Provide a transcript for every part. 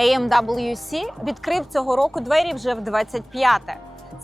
AMWC відкрив цього року двері вже в 25-те.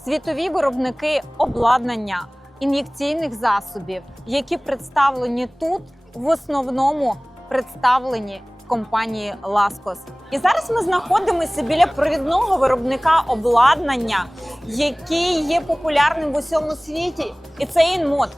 Світові виробники обладнання ін'єкційних засобів, які представлені тут, в основному представлені компанії Ласкос. І зараз ми знаходимося біля провідного виробника обладнання, який є популярним в усьому світі, і це InMod.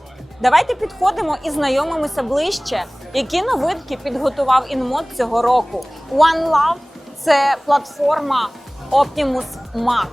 Давайте підходимо і знайомимося ближче, які новинки підготував InMod цього року. One Love – це платформа Optimus Max,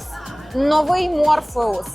новий Morpheus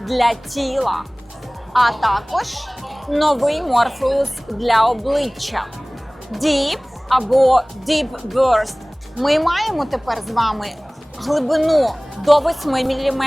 для тіла, а також новий Morpheus для обличчя. Deep або Deep Burst. Ми маємо тепер з вами глибину до 8 мм,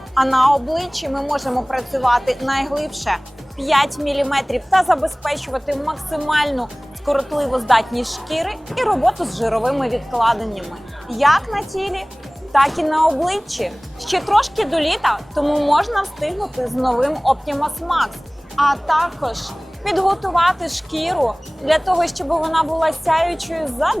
а на обличчі ми можемо працювати найглибше 5 мм та забезпечувати максимальну скоротливу здатність шкіри і роботу з жировими відкладеннями, як на тілі, так і на обличчі. Ще трошки до літа, тому можна встигнути з новим Optimus Max, а також підготувати шкіру для того, щоб вона була сяючою за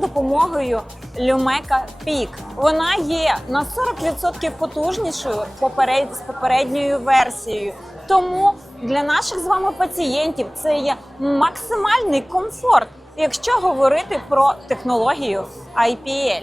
допомогою Lumeka Peak. Вона є на 40% потужнішою поперед- з попередньою версією. Тому для наших з вами пацієнтів це є максимальний комфорт, якщо говорити про технологію IPL.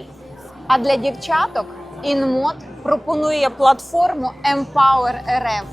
А для дівчаток InMod пропонує платформу Empower RF.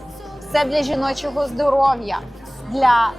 Це для жіночого здоров'я, для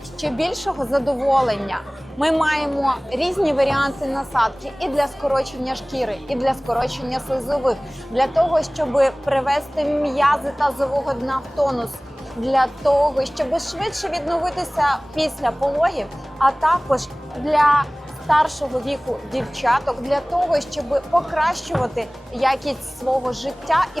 ще більшого задоволення. Ми маємо різні варіанти насадки і для скорочення шкіри, і для скорочення слизових, для того, щоб привести м'язи тазового дна в тонус, для того, щоб швидше відновитися після пологів, а також для старшого віку дівчаток для того, щоб покращувати якість свого життя, і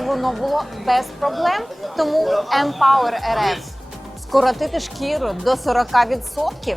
воно було без проблем. Тому Empower RF. скоротити шкіру до 40%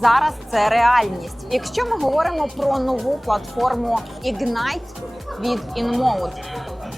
Зараз це реальність. Якщо ми говоримо про нову платформу Ignite від InMode,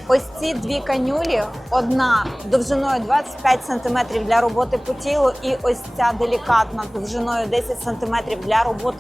ось ці дві канюлі: одна довжиною 25 см для роботи по тілу, і ось ця делікатна довжиною 10 см для роботи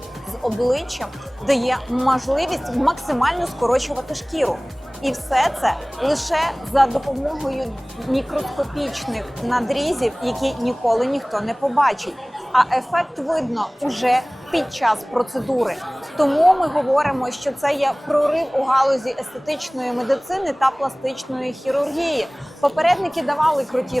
з обличчям, дає можливість максимально скорочувати шкіру. І все це лише за допомогою мікроскопічних надрізів, які ніколи ніхто не побачить. А ефект видно уже під час процедури. Тому ми говоримо, що це є прорив у галузі естетичної медицини та пластичної хірургії. Попередники давали круті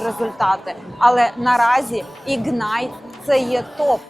результати, але наразі Ignite – це є топ.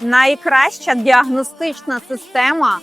Найкраща діагностична система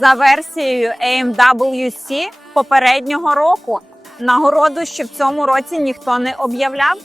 за версією AMWC попереднього року. Нагороду, що в цьому році ніхто не об'являв.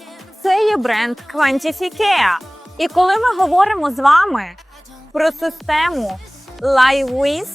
Це є бренд Quantificare. І коли ми говоримо з вами про систему LiveWiz,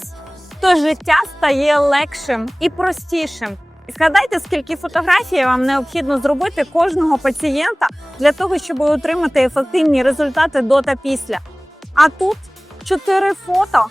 то життя стає легшим і простішим. І згадайте, скільки фотографій вам необхідно зробити кожного пацієнта для того, щоб отримати ефективні результати до та після. А тут чотири фото,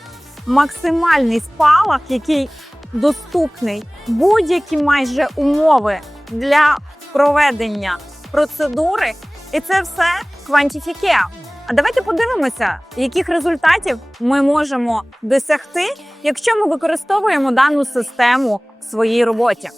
максимальний спалах, який доступний, будь-які майже умови для проведення процедури, і це все Quantificare. А давайте подивимося, яких результатів ми можемо досягти, якщо ми використовуємо дану систему в своїй роботі.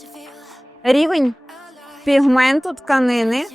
Рівень пігменту тканини,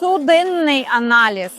судинний аналіз,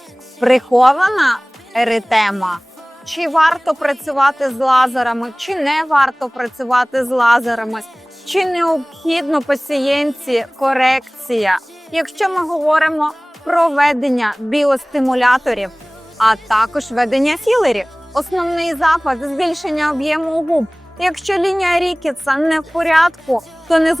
прихована еритема. Чи варто працювати з лазерами, чи не варто працювати з лазерами, чи необхідно пацієнтці корекція, якщо ми говоримо про ведення біостимуляторів, а також ведення філерів. Основний запит збільшення об'єму губ. Якщо лінія Рікетса не в порядку, то не з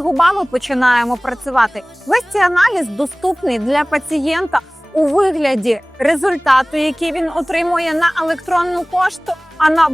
губами починаємо працювати. Весь цей аналіз доступний для пацієнта у вигляді результату, який він отримує на електронну пошту,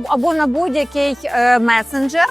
або на будь-який е, месенджер.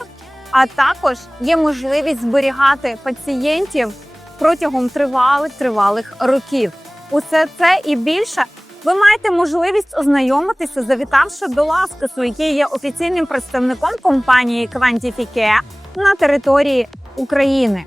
А також є можливість зберігати пацієнтів протягом тривалих тривалих років. Усе це і більше ви маєте можливість ознайомитися, завітавши до Ласкасу, який є офіційним представником компанії Quantificare на території України.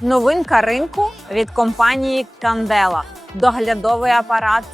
Новинка ринку від компанії Candela. Доглядовий апарат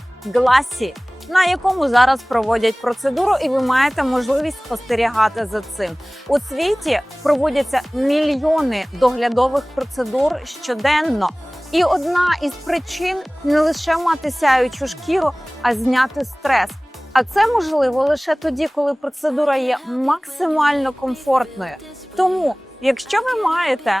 Glassy на якому зараз проводять процедуру, і ви маєте можливість спостерігати за цим. У світі проводяться мільйони доглядових процедур щоденно. І одна із причин не лише мати сяючу шкіру, а зняти стрес. А це можливо лише тоді, коли процедура є максимально комфортною. Тому, якщо ви маєте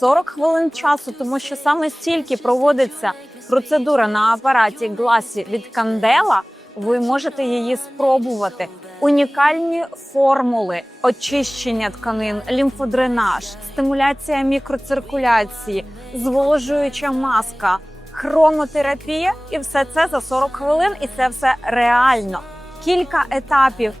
40 хвилин часу, тому що саме стільки проводиться процедура на апараті гласі від Кандела, ви можете її спробувати. Унікальні формули очищення тканин, лімфодренаж, стимуляція мікроциркуляції, зволожуюча маска, хромотерапія, і все це за 40 хвилин, і це все реально. Кілька етапів,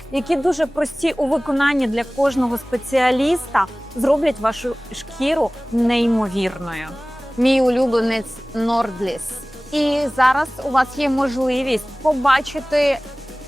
які дуже прості у виконанні для кожного спеціаліста, зроблять вашу шкіру неймовірною. Мій улюбленець Нордліс. І зараз у вас є можливість побачити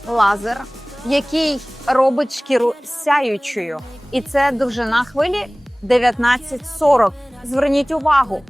лазер, який робить шкіру сяючою. І це довжина хвилі 1940. Зверніть увагу,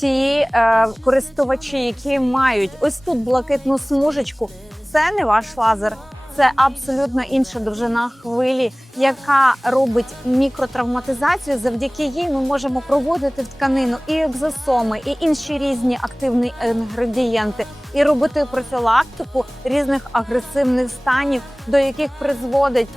ті е, користувачі, які мають ось тут блакитну смужечку, це не ваш лазер. Це абсолютно інша довжина хвилі, яка робить мікротравматизацію. Завдяки їй ми можемо проводити в тканину і екзосоми, і інші різні активні інгредієнти, і робити профілактику різних агресивних станів, до яких призводить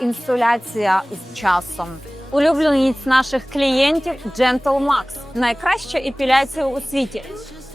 інсуляція з часом. Улюбленість наших клієнтів Gentle Max – найкраща епіляція у світі.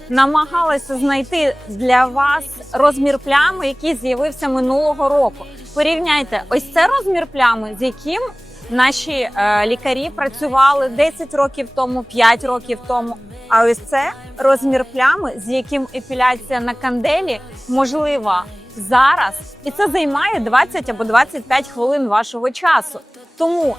Намагалася знайти для вас розмір плями, який з'явився минулого року. Порівняйте, ось це розмір плями, з яким наші е, лікарі працювали 10 років тому, 5 років тому. А ось це розмір плями, з яким епіляція на канделі можлива зараз, і це займає 20 або 25 хвилин вашого часу. Тому,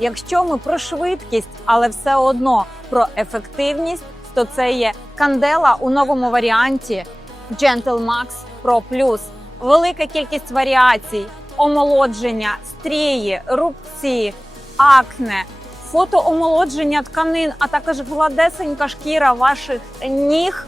якщо ми про швидкість, але все одно про ефективність, то це є кандела у новому варіанті Gentle Max Pro Plus. Велика кількість варіацій, омолодження, стрії, рубці, акне, фотоомолодження тканин, а також гладесенька шкіра ваших ніг.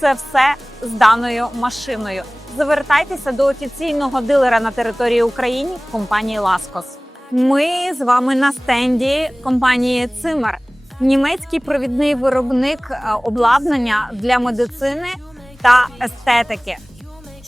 Це все з даною машиною. Звертайтеся до офіційного дилера на території України компанії Ласкос. Ми з вами на стенді компанії Цимер, німецький провідний виробник е, обладнання для медицини та естетики.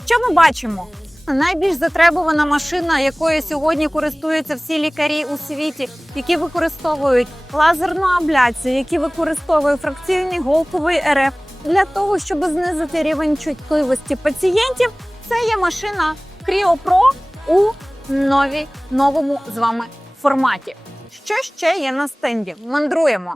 Що ми бачимо? Найбільш затребувана машина, якою сьогодні користуються всі лікарі у світі, які використовують лазерну абляцію, які використовують фракційний голковий РФ для того, щоб знизити рівень чутливості пацієнтів. Це є машина Creo Pro у новій новому з вами форматі. Що ще є на стенді? Мандруємо.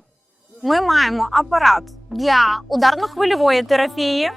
Ми маємо апарат для ударно-хвильової терапії,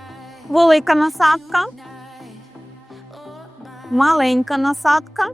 велика насадка, маленька насадка.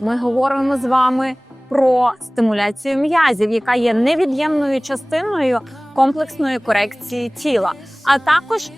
Ми говоримо з вами про стимуляцію м'язів, яка є невід'ємною частиною комплексної корекції тіла. А також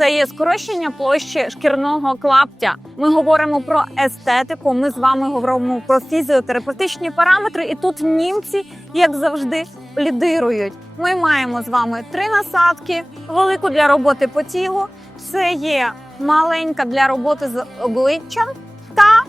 це є скорочення площі шкірного клаптя. Ми говоримо про естетику. Ми з вами говоримо про фізіотерапевтичні параметри. І тут німці, як завжди, лідирують. Ми маємо з вами три насадки: велику для роботи по тілу. Це є маленька для роботи з обличчям та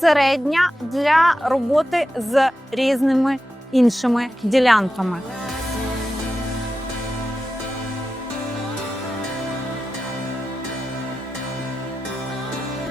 середня для роботи з різними іншими ділянками.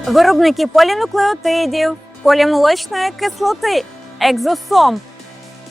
Виробники полінуклеотидів, полімолочної кислоти, екзосом,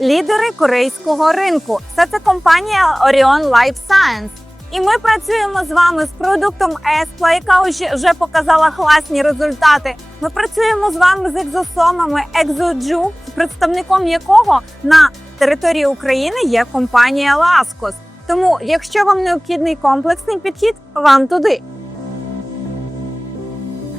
лідери корейського ринку. Це це компанія Orion Life Science. І ми працюємо з вами з продуктом Еспла, яка вже показала класні результати. Ми працюємо з вами з екзосомами Екзоджу, представником якого на території України є компанія Ласкос. Тому, якщо вам необхідний комплексний підхід, вам туди.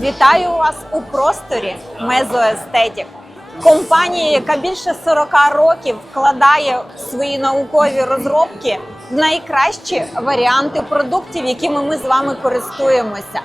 Вітаю вас у просторі Мезоестетік. Компанія, яка більше 40 років вкладає в свої наукові розробки в найкращі варіанти продуктів, якими ми з вами користуємося.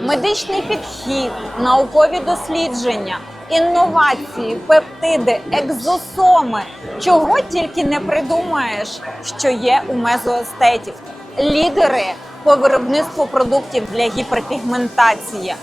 Медичний підхід, наукові дослідження, інновації, пептиди, екзосоми. Чого тільки не придумаєш, що є у мезоестетів. Лідери по виробництву продуктів для гіперпігментації.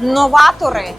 новатори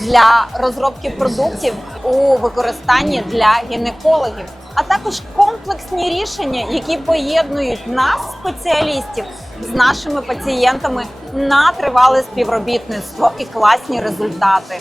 для розробки продуктів у використанні для гінекологів, а також комплексні рішення, які поєднують нас, спеціалістів, з нашими пацієнтами на тривале співробітництво і класні результати.